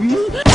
vi.